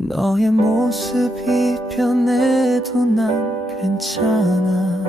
너의 모습이 변해도 난 괜찮아.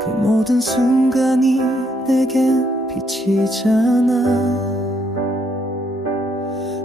그 모든 순간이 내겐 빛이잖아.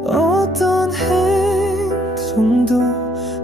어떤 행동도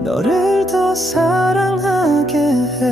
너를 더 사랑하게 해.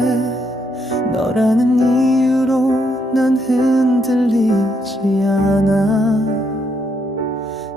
너라는 이유로 난 흔들리지 않아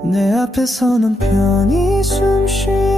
내 앞에서 넌 편히 숨 쉬었으면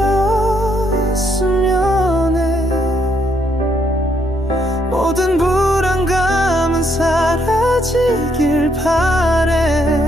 해. 모든 불안감은 사라지길 바래.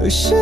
의심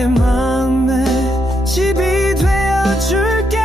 너의 마음에 집이 되어줄게.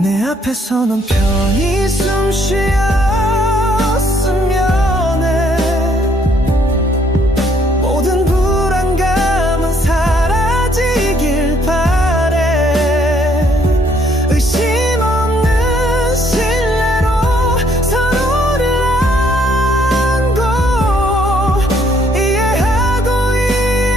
내 앞에서 넌 편히 숨 쉬었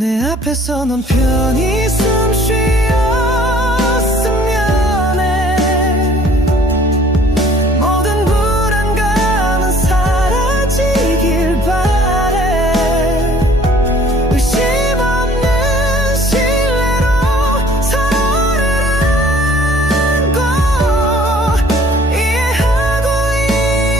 내 앞에서 넌 편히 숨